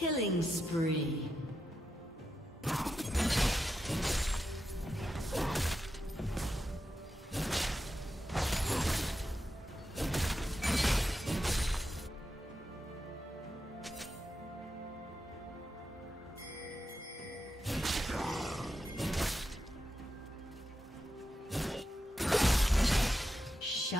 Killing spree.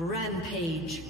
Rampage.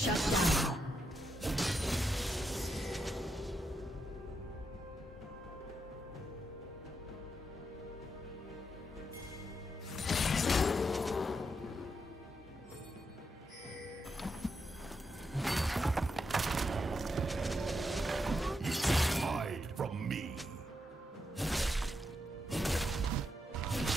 Killing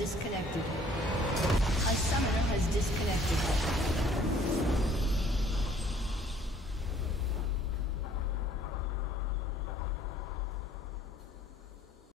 Disconnected.